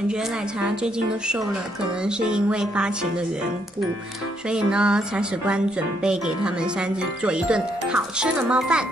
感觉奶茶最近都瘦了，可能是因为发情的缘故，所以呢，铲屎官准备给他们三只做一顿好吃的猫饭。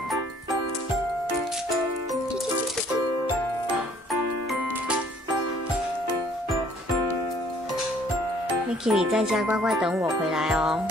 Miki，你在家乖乖等我回来哦，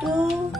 嘟，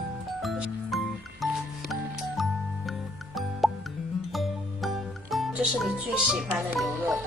这是你最喜欢的牛肉，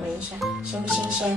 闻一下，新不新鲜？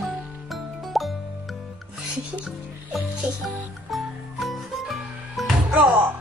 谢谢。哦。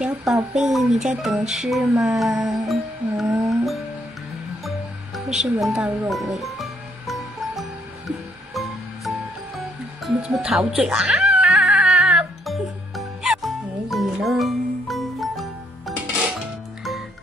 小宝贝，你在等吃吗？嗯，又是闻到肉味，怎么这么陶醉啊？可以了，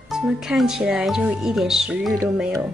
怎么看起来就一点食欲都没有？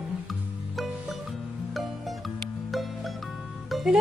对的，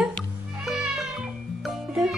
对的。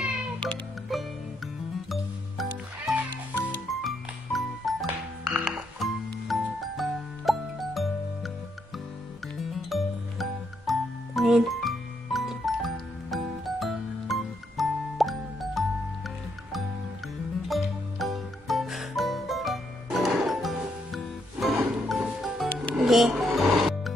对。